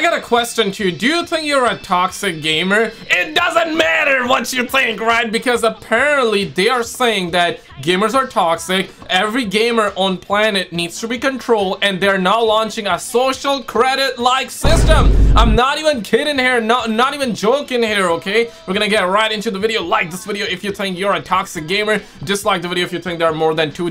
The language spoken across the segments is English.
I got a question to you. Do you think you're a toxic gamer? It doesn't matter what you think, right? Because apparently they are saying that gamers are toxic. Every gamer on planet needs to be controlled and they're now launching a social credit-like system. I'm not even kidding here, not, not even joking here, okay? We're gonna get right into the video. Like this video if you think you're a toxic gamer. Dislike the video if you think there are more than two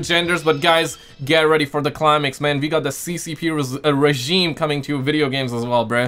genders. But guys, get ready for the climax, man. We got the CCP uh, regime coming to video games as well, bruh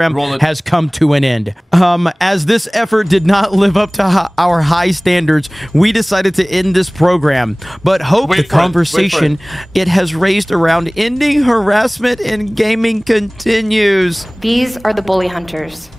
has come to an end. Um, as this effort did not live up to our high standards, we decided to end this program. But hope Wait the conversation it. it has raised around ending harassment in gaming continues. These are the bully hunters.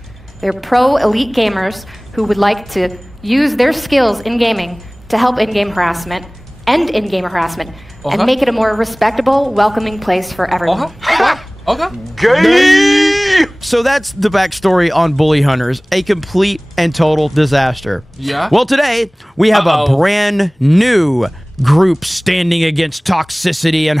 They're pro elite gamers who would like to use their skills in gaming to help in-game harassment, end in-game harassment, uh -huh. and Uh-huh. make it a more respectable, welcoming place for everyone. Uh -huh. Okay. Gay! So that's the backstory on Bully Hunters, a complete and total disaster. Yeah. Well, today we have Uh -oh. a brand new group standing against toxicity and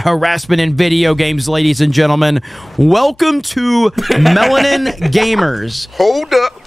harassment in video games, ladies and gentlemen. Welcome to Melanin Gamers. Hold up.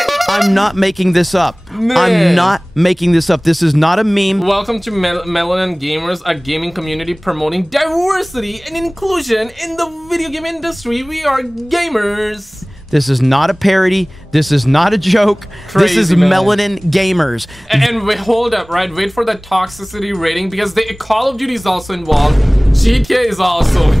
Wait a minute. I'm not making this up. Man. I'm not making this up. This is not a meme. Welcome to Mel Melanin Gamers, a gaming community promoting diversity and inclusion in the video game industry. We are gamers. This is not a parody. This is not a joke. this is Crazy, man. Melanin Gamers. And, and wait, hold up, right? Wait for the toxicity rating because the Call of Duty is also involved. GTA is also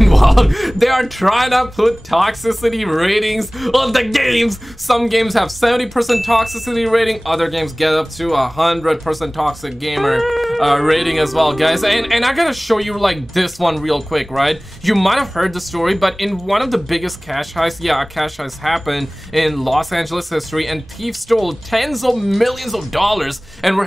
involved. They are trying to put toxicity ratings on the games. Some games have 70% toxicity rating. Other games get up to a 100% toxic gamer uh, rating as well, guys. And, and I gotta show you like this one real quick, right? You might have heard the story, but in one of the biggest cash heists, yeah, a cash heist happened in Los Angeles history and thieves stole tens of millions of dollars and we're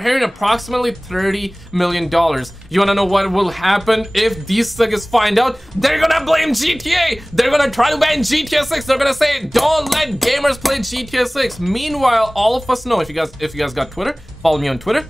hearing approximately 30 million dollars. You wanna know what will happen if these suckers find out? They're gonna blame GTA! They're gonna try to ban GTA 6! They're gonna say, don't let gamers play GTA 6! Meanwhile, all of us know, if you guys if you guys got Twitter, follow me on Twitter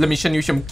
let me send you some.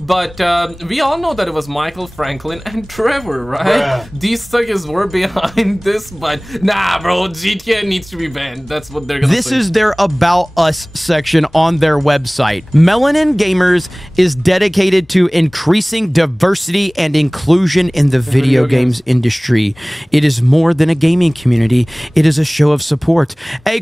But uh, we all know that it was Michael Franklin and Trevor, right? Bruh. These suckers were behind this, but nah, bro, GTA needs to be banned. That's what they're gonna This say. is their About Us section on their website. Melanin Gamers is dedicated to increasing diversity and inclusion in the video, video games. games industry. It is more than a gaming community, it is a show of support, a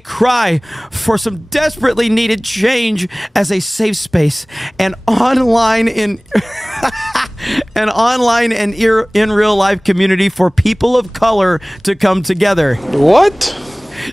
cry for some desperately needed change as a safe space and online in an online and in real life community for people of color to come together. What?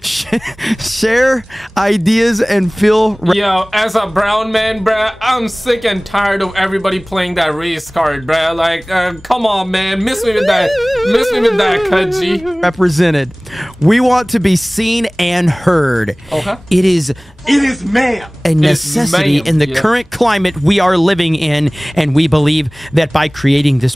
Share ideas and feel Yo, as a brown man, bruh, I'm sick and tired of everybody playing that race card, bruh. Like, uh, come on, man, miss me with that, miss me with that, Kudji. represented. We want to be seen and heard. Okay. It is It is man. a necessity ma'am, in the yeah. current climate we are living in, and we believe that by creating this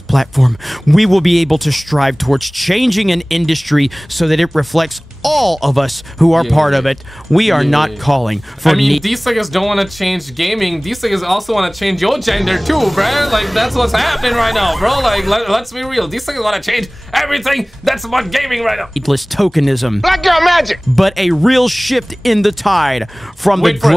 platform, we will be able to strive towards changing an industry so that it reflects all of us who are Yeah. part of it. We are Yeah. not calling for I mean, ne- these suckers don't want to change gaming. These suckers also want to change your gender too, bruh. Like, that's what's happening right now, bro. Like, let, let's be real. These suckers want to change everything that's about gaming right now. needless tokenism. Black girl magic. but a real shift in the tide from Wait the for it.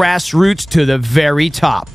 grassroots to the very top.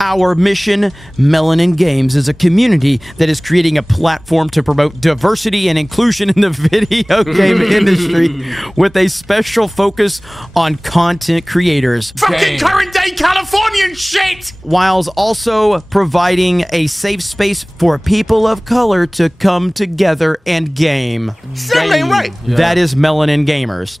Our mission, Melanin Games, is a community that is creating a platform to promote diversity and inclusion in the video game industry with a special focus on content creators, Dang. current day Californian shit. whilst also providing a safe space for people of color to come together and game. Something ain't right. Yeah. That is Melanin Gamers.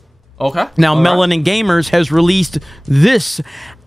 Okay. Now, all right. Melanin Gamers has released this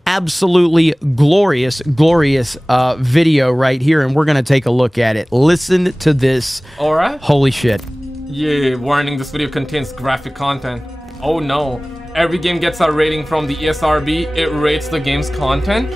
absolutely glorious, glorious uh, video right here, and we're going to take a look at it. Listen to this. All right. Holy shit. Yeah, warning this video contains graphic content. Oh no. Every game gets a rating from the ESRB. It rates the game's content.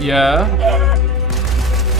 Yeah.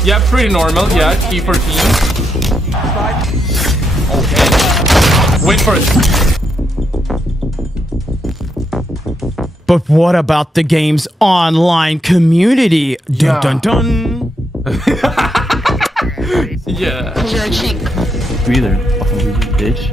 Yeah, pretty normal. Yeah, T for team. Okay. Wait for it. But what about the game's online community? Dun Yeah. dun dun. Yeah. You're a chink. You fucking bitch.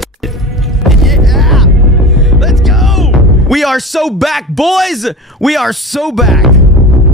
Let's go. We are so back, boys. We are so back.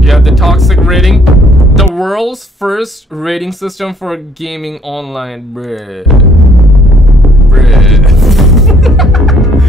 You have the toxic rating. The world's first rating system for gaming online, bruh. Bruh.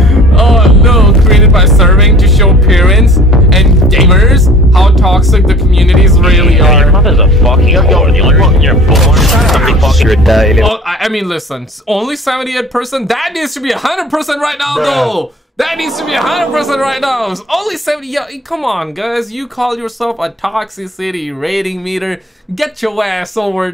oh no, created by serving to show parents and gamers how toxic the communities really Yeah, your are. mother's a fucking whore. The only reason you're born is somebody fucking You're a. Oh, I I mean, listen, only 78%. That needs to be 100% right now, though. That needs to be 100% right now. It's only 70. Yeah, come on, guys. You call yourself a toxicity rating meter. Get your ass over.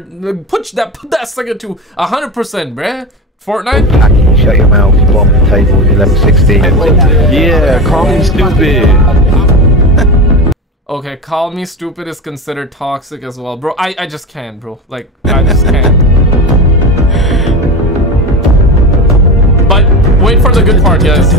Put that put that sucker to 100%, bruh. Fortnite? Fucking shut your mouth, you bomb the table, you level 16. Yeah, call me stupid. Okay, call me stupid is considered toxic as well, bro. I, I just can't, bro. Like, I just can't. But wait for the good part, guys.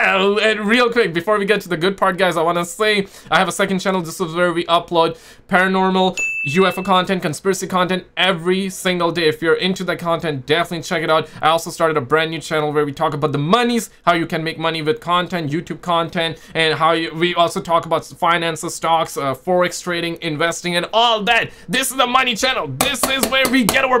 Oh, and real quick, before we get to the good part, guys, I want to say I have a second channel. This is where we upload paranormal, UFO content, conspiracy content every single day. If you're into that content, definitely check it out. I also started a brand new channel where we talk about the monies, how you can make money with content, YouTube content, and how you, we also talk about finances, stocks, uh, forex trading, investing, and all that. This is the money channel. This is where we get our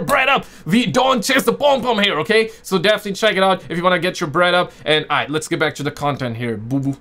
bread up. We don't chase the pom pom here, okay? So definitely check it out if you want to get your bread up. And all right, let's get back to the content here. Boo boo.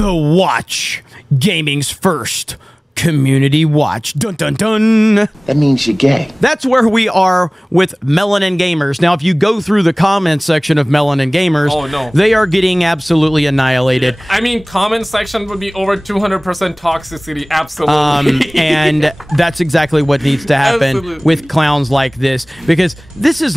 The Watch, gaming's first community watch. Dun dun dun. That means you're gay. That's where we are with Melanin Gamers. Now, if you go through the comment section of Melanin Gamers, Oh, no. they are getting absolutely annihilated. I mean, comment section would be over 200% toxicity. Absolutely. Um, and that's exactly what needs to happen Absolutely. with clowns like this because this is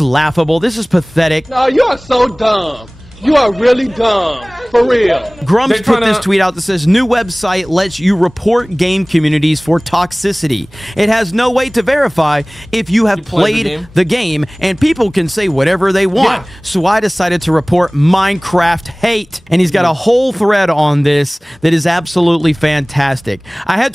laughable. This is pathetic. No, you are so dumb. You are really dumb. For real. Grummz put this tweet out that says new website lets you report game communities for toxicity. It has no way to verify if you have played the game? the game, and people can say whatever they want. Yeah. So I decided to report Minecraft hate, and he's got a whole thread on this that is absolutely fantastic. I had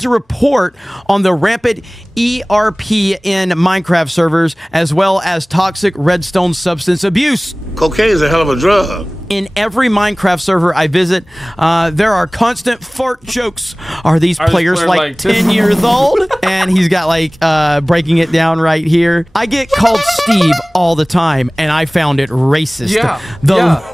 to report on the rampant ERP in Minecraft servers as well as toxic redstone substance abuse Cocaine is a hell of a drug. In every Minecraft server I visit, uh, there are constant fart jokes. Are these Are players like, like 10 years old? And he's got like uh, breaking it down right here. I get called Steve all the time, and I found it racist. Yeah, The yeah.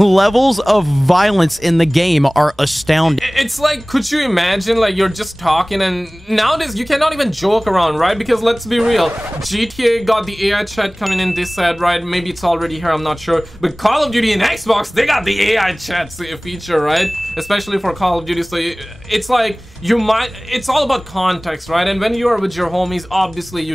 levels of violence in the game are astounding. it's like, could you imagine, like, you're just talking, and nowadays you cannot even joke around, right? Because let's be real, GTA got the AI chat coming in this set, right? Maybe it's already here, I'm not sure. But Call of Duty and Xbox, they got the AI chat feature, right? Especially for Call of Duty. So you- it's like, you might, it's all about context, right? And when you are with your homies, obviously you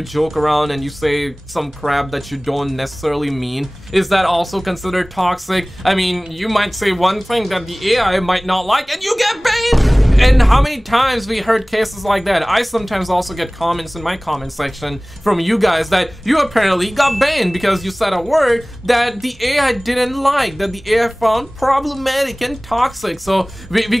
joke around and you say some crap that you don't necessarily mean. Is that also considered toxic? I mean, you might say one thing that the AI might not like and you get banned! And how many times we heard cases like that? I sometimes also get comments in my comment section from you guys that you apparently got banned because you said a word that the AI didn't like, that the AI found problematic and toxic. So we, we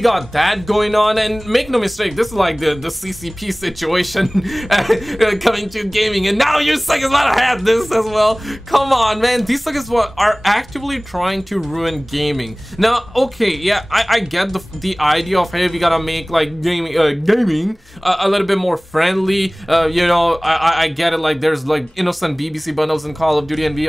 got that going on and make no mistake, this is like the, the CCP situation uh, coming to gaming and now you suckers want to have this as well. Come on, man. These suckers are actively trying to ruin gaming. Now, okay, yeah, I, I get the, the idea of, hey, we gotta make like gaming, uh, gaming uh, a little bit more friendly. Uh, you know, I, I, get it. Like there's like innocent BBC bundles in Call of Duty and we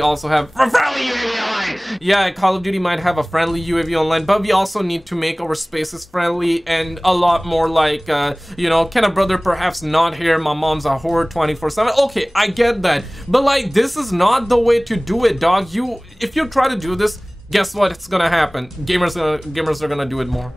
also have friendly UAV online. Yeah, Call of Duty might have a friendly UAV online, but we also need to make our spaces friendly and a lot more like, uh, you know, can a brother perhaps not here? My mom's a whore 24 7. Okay, I get that. But like, this is not the way to do it, dog. You, if you try to do this, guess what? It's gonna happen. Gamers, gonna, gamers are gonna do it more.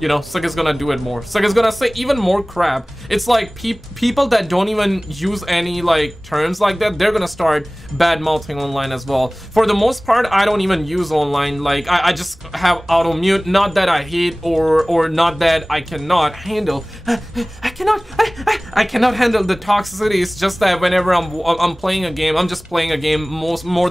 You know, Suga's gonna do it more. Suga's gonna say even more crap. It's like pe people that don't even use any like terms like that, they're gonna start bad mouthing online as well. For the most part, I don't even use online. Like I, I just have auto mute. Not that I hate or or not that I cannot handle. I cannot. I, I, I cannot handle the toxicity. It's just that whenever I'm I'm playing a game, I'm just playing a game most more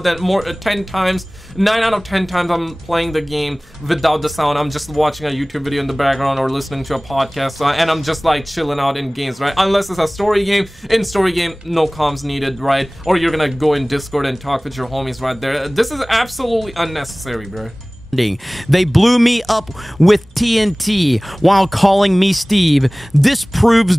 than more uh, ten times. Nine out of ten times I'm playing the game without the sound. I'm just watching a YouTube video in the background or listening to a podcast, uh, and I'm just like chilling out in games, right? Unless it's a story game. In story game, no comms needed, right? Or you're gonna go in Discord and talk with your homies right there. This is absolutely unnecessary, bro. They blew me up with TNT while calling me Steve. This proves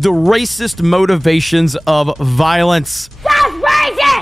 the racist motivations of violence.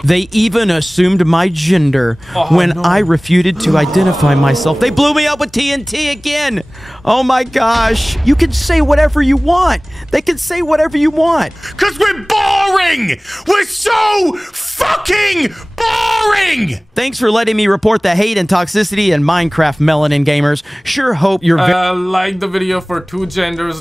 They even assumed my gender when I refuted to identify myself. They blew me up with TNT again. Oh my gosh. You can say whatever you want. They can say whatever you want. Because we're boring! We're so fucking boring! Thanks for letting me report the hate and toxicity in Minecraft Melanin Gamers. Sure hope you're ve- Uh, like the video for two genders,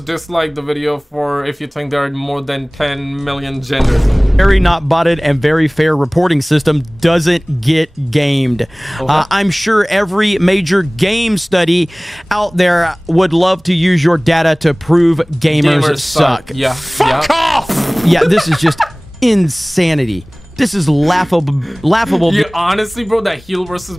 dislike the video for if you think there are more than 10 million genders. very not botted and very fair reporting system doesn't get gamed. Uh, I'm sure every major game study out there would love to use your data to prove gamers, suck. Yeah. Fuck yeah. off! Yeah, this is just insanity. This is laughable. Laughable. Yeah, honestly, bro, that heel versus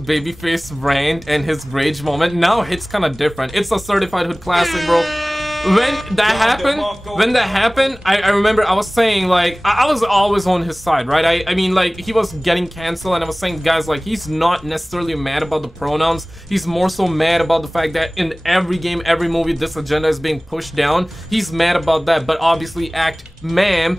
babyface rant and his rage moment now hits kind of different. It's a certified hood classic, bro. When that happened, when that happened, I, I remember I was saying like I, I was always on his side, right? I, I mean like he was getting canceled, and I was saying guys like he's not necessarily mad about the pronouns. He's more so mad about the fact that in every game, every movie, this agenda is being pushed down. He's mad about that, but obviously act ma'am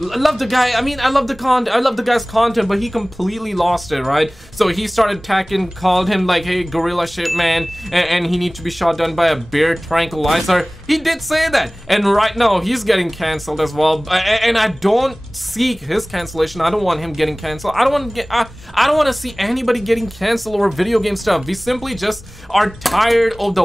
I love the guy i mean i love the con i love the guy's content but he completely lost it right so he started attacking called him like hey gorilla shit man and, and he need to be shot down by a bear tranquilizer he did say that. And right now he's getting canceled as well. And i don't seek his cancellation. I don't want him getting canceled i don't want to get i, I don't want to see anybody getting canceled over video game stuff. We simply just are tired of the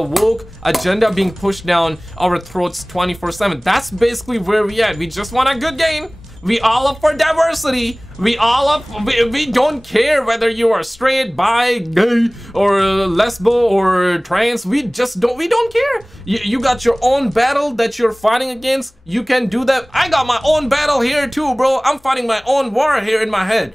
woke agenda being pushed down our throats 24 7 that's basically where we at. We just want a good game. We all up for diversity. We all up. We, we don't care whether you are straight, bi, gay, or lesbo or trans. We just don't. We don't care. You, you got your own battle that you're fighting against. You can do that. I got my own battle here too, bro. I'm fighting my own war here in my head.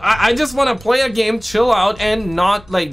I, I just want to play a game, chill out, and not like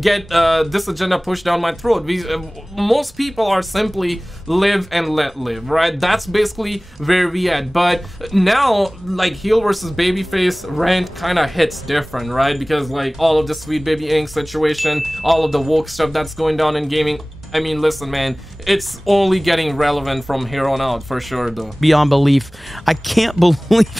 get uh, this agenda pushed down my throat. We, uh, most people are simply live and let live, right? That's basically where we at. But now, like heel versus babyface rant kind of hits different, right? Because like all of the Sweet Baby Inc. situation, all of the woke stuff that's going down in gaming. I mean, listen, man, it's only getting relevant from here on out for sure, though. beyond belief. I can't believe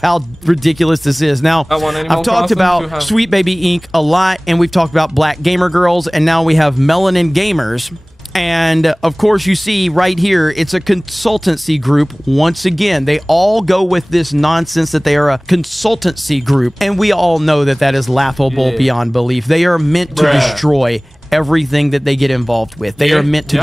how ridiculous this is. Now, I want Animal I've talked about Sweet Baby Inc. a lot, and we've talked about Black Gamer Girls, and now we have Melanin Gamers. And of course, you see right here, it's a consultancy group. Once again, they all go with this nonsense that they are a consultancy group. And we all know that that is laughable Yeah. beyond belief. They are meant to Bruh. destroy everything that they get involved with. They Yeah, are meant to yeah.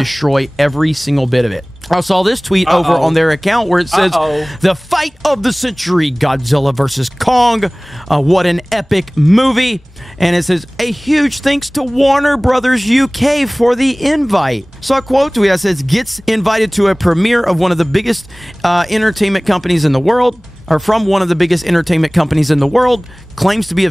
destroy every single bit of it. I saw this tweet over Uh-oh. on their account where it says, Uh-oh. The fight of the century Godzilla versus Kong. Uh, what an epic movie. And it says, A huge thanks to Warner Brothers UK for the invite. So I quote tweet that says, Gets invited to a premiere of one of the biggest uh, entertainment companies in the world. Or from one of the biggest entertainment companies in the world, claims to be a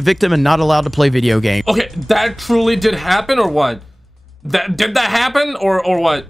victim and not allowed to play video games. Okay, that truly did happen, or what? That did that happen, or or what?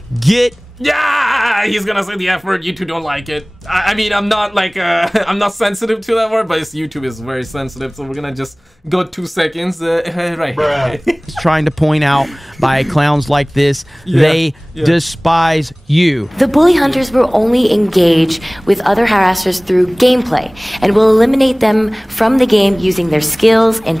Get Yeah, he's gonna say the F word. YouTube don't like it. I, I mean, I'm not like uh, I'm not sensitive to that word, but it's YouTube is very sensitive, so we're gonna just go two seconds. Uh, right. He's trying to point out by clowns like this, Yeah, they yeah. despise you. The bully hunters will only engage with other harassers through gameplay and will eliminate them from the game using their skills and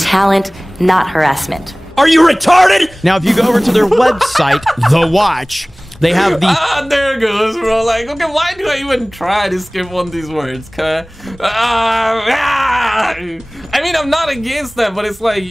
talent, not harassment. Are you retarded? Now, if you go over to their website, The Watch, they have the ah, there it goes, bro. Like, okay, why do I even try to skip one of these words? Cause, uh, ah, I mean, I'm not against that, but it's like,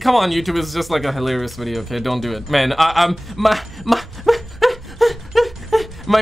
come on, YouTube is just like a hilarious video. Okay, don't do it, man. I, I'm my my. My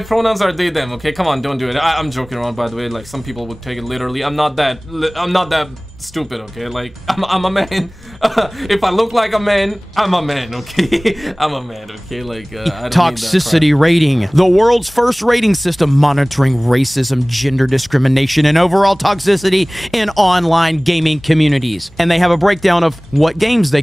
pronouns are they them. Okay, come on, don't do it. I, I'm joking around, by the way. Like some people would take it literally. I'm not that. I'm not that stupid. Okay, like I'm, I'm a man. if I look like a man, I'm a man. Okay, I'm a man. Okay, like uh, I don't need that. Toxicity Rating, the world's first rating system monitoring racism, gender discrimination, and overall toxicity in online gaming communities. And they have a breakdown of what games they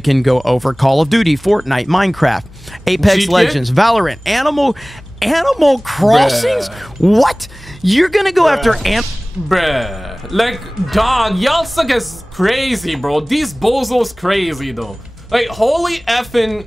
can go over Call of Duty, Fortnite, Minecraft, Apex GTA? Legends, Valorant, Animal. Animal Crossings? What? You're gonna go after an Bruh. Like, dog, y'all suck as crazy, bro. These bozos crazy, though. Like, holy effing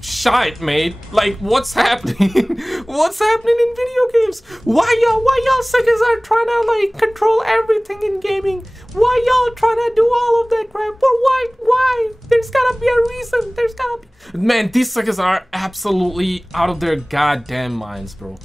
shite, mate. Like, what's happening? what's happening in video games? Why y'all, why y'all suckers are trying to, like, control everything in gaming? Why y'all trying to do all of that crap? But why, why? There's gotta be a reason. There's gotta be... Man, these suckers are absolutely out of their goddamn minds, bro.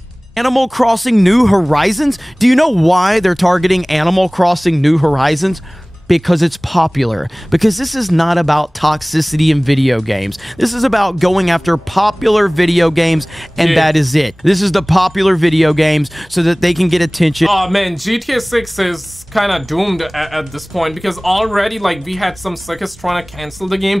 Animal Crossing New Horizons? Do you know why they're targeting Animal Crossing New Horizons? Because it's popular. Because this is not about toxicity in video games. This is about going after popular video games, and Yeah. that is it. This is the popular video games so that they can get attention. Oh man, GTA 6 is kind of doomed at, at this point because already like we had some suckers trying to cancel the game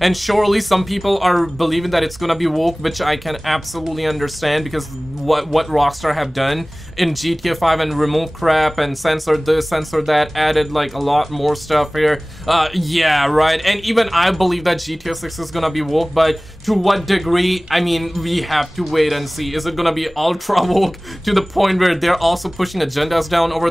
and surely some people are believing that it's gonna be woke which I can absolutely understand because what what Rockstar have done in GTA 5 and remove crap and censored this, censored that, added like a lot more stuff here. Uh, yeah, right. And even I believe that GTA 6 is gonna be woke, but to what degree? I mean, we have to wait and see. Is it gonna be ultra woke to the point where they're also pushing agendas down our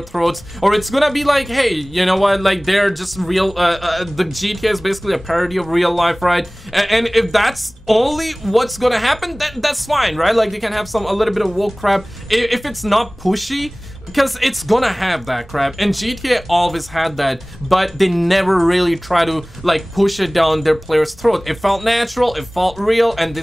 throats, or it's gonna be like, hey, you know what? Like they're just real. Uh, uh, the GTA is basically a parody of real life, right? And, and if that's only what's gonna happen, that that's fine, right? Like they can have some a little bit of woke crap. If, if it's not pushy because it's gonna have that crap and GTA always had that but they never really try to like push it down their players throat it felt natural it felt real and they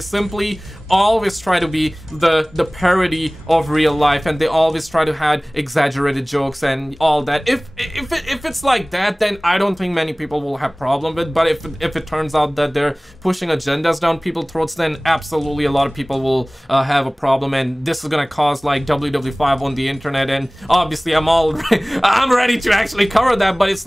simply always try to be the the parody of real life and they always try to have exaggerated jokes and all that. If if if it's like that then I don't think many people will have problem with but if if it turns out that they're pushing agendas down people's throats then absolutely a lot of people will uh, have a problem and this is gonna cause like WW5 on the internet and obviously I'm all I'm ready to actually cover that but it's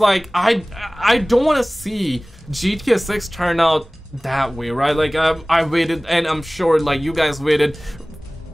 like I I don't want to see GTA 6 turn out that way right? Like I, I waited and I'm sure like you guys waited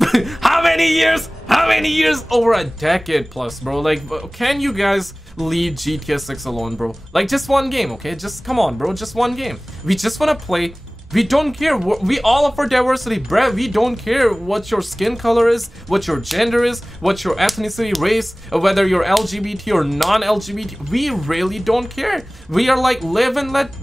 how many years? How many years? Over a decade plus bro. Like can you guys leave GTA 6 alone bro? Like just one game okay? Just come on bro. Just one game. We just want to play we don't care. We're- all are for diversity, bruh. We don't care what your skin color is, what your gender is, what your ethnicity, race, whether you're LGBT or non-LGBT. We really don't care. We are like live and let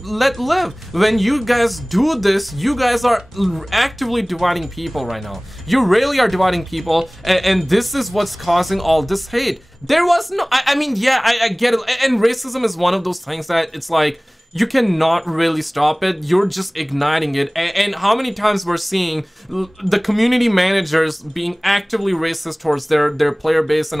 let live. When you guys do this, you guys are actively dividing people right now. You really are dividing people, and, and this is what's causing all this hate. There was no. I, I mean, yeah, I, I get it. And racism is one of those things that it's like you cannot really stop it you're just igniting it and, and how many times we're seeing the community managers being actively racist towards their their player base and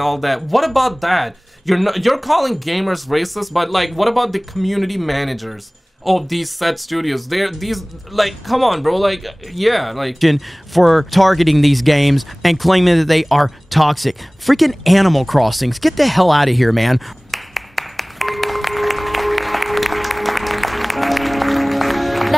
all that what about that you're not you're calling gamers racist but like what about the community managers of these set studios they're these like come on bro like yeah like for targeting these games and claiming that they are toxic. Freaking Animal Crossings. Get the hell out of here, man.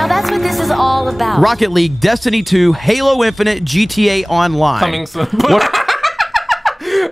Now that's what this is all about. Rocket League, Destiny 2, Halo Infinite, GTA Online. coming soon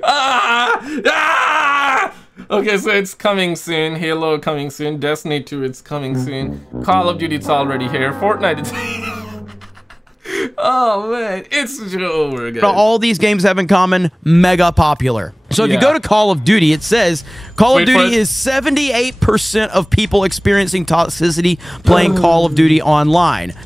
ah, ah! Okay, so it's coming soon. Halo coming soon. Destiny 2, it's coming soon. Call of Duty, it's already here. Fortnite, it's... oh, man. It's over, again. All these games have in common mega popular. So if you go to Call of Duty, it says Call Wait of Duty is 78% of people experiencing toxicity playing oh. Call of Duty online.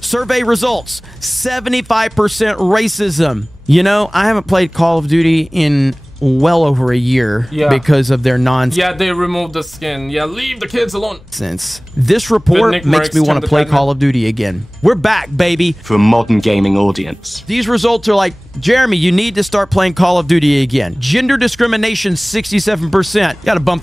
Survey results 75% racism. You know, I haven't played Call of Duty in well over a year Yeah. because of their nonsense. Yeah, they removed the skin. Yeah, leave the kids alone. Since This report makes Merckx me want to play. Call of Duty again. We're back, baby. For a modern gaming audience. These results are like, Jeremy, you need to start playing Call of Duty again. Gender discrimination, 67%. Got to bump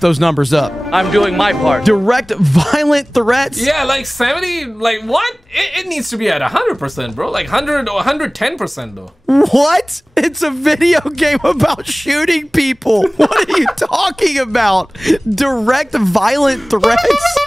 those numbers up. I'm doing my part. Direct violent threats. Yeah, like 70, like what? It, it needs to be at 100%, bro. Like 100 or 110%, though. What? It's a video game about shooting people. What are you talking about? Direct violent threats?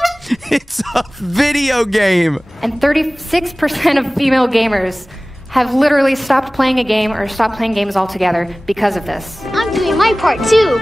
It's a video game. And 36% of female gamers have literally stopped playing a game or stopped playing games altogether because of this. I'm doing my part too.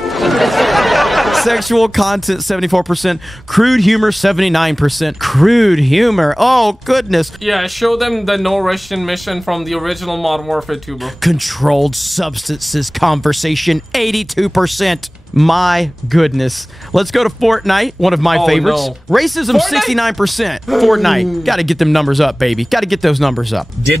Sexual content 74%, crude humor 79%. Crude humor. Oh goodness. Yeah, show them the no Russian mission from the original Modern Warfare 2. Controlled substances conversation 82%. My goodness. Let's go to Fortnite, one of my Oh, favorites. no. Racism 69%. Fortnite. Got to get them numbers up, baby. Got to get those numbers up. Did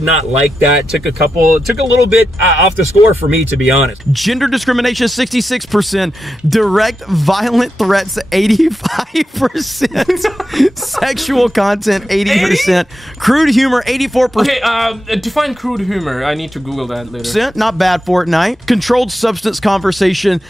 not like that. Took a couple, took a little bit uh, off the score for me, to be honest. Gender discrimination 66%. Direct violent threats 85%. Sexual content 80%. Crude humor 84%. Okay, uh, define crude humor. I need to Google that later. Not bad Fortnite. Controlled substance conversation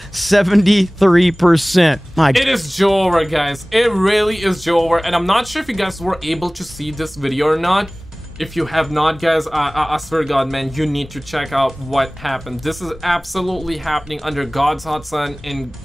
73%. My It is Jower, guys. It really is Jower, and I'm not sure if you guys were able to see this video or not. If you have not, guys, I, I swear God, man, you need to check out what happened. This is absolutely happening under God's hot sun, and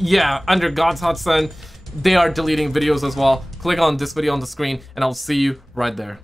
yeah, under God's hot sun, they are deleting videos as well. Click on this video on the screen, and I'll see you right there.